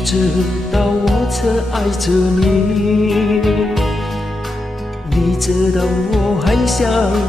知道我曾爱着你，你知道我很想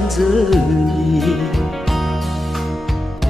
着你。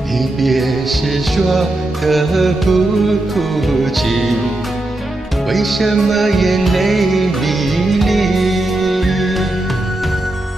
离别时说的不哭泣，为什么眼泪迷离？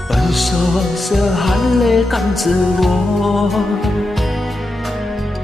分手时含泪看着我。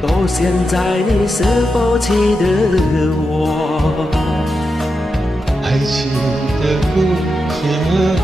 到现在，你是否记得我？爱情的故事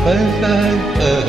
分分合合，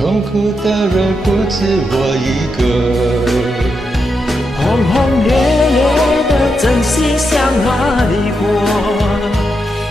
痛苦的人不止我一个。轰轰烈烈的真心相爱过，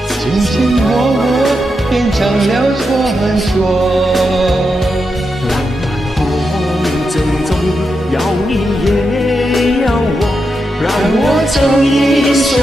卿卿我我变成了传说。要你也，让我唱一首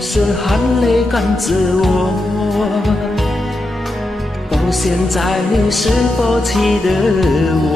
是含泪看着我，到现在你是否记得我？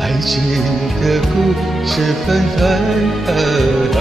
爱情的故事分分合合，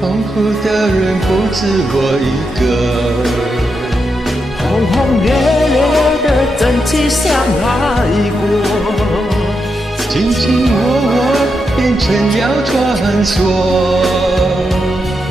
痛苦的人不止我一个。轰轰烈烈的真情相爱过，成教传说，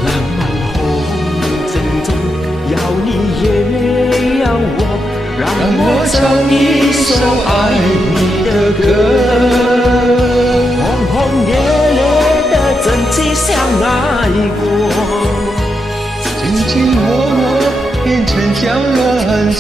浪漫红尘中，要你也要我。让我唱一首爱你的歌，轰轰烈烈的真情相爱过，卿卿我我变成江乱说，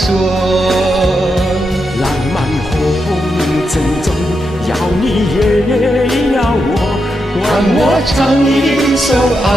我唱一首爱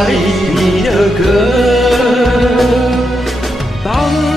你的歌。大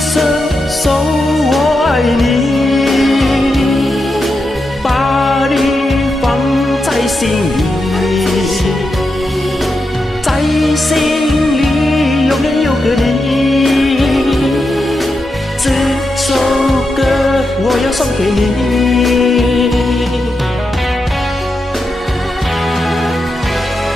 声说我爱你，把你放在心里，在心里永远有个你。这首歌我要送给你。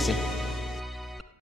Sí.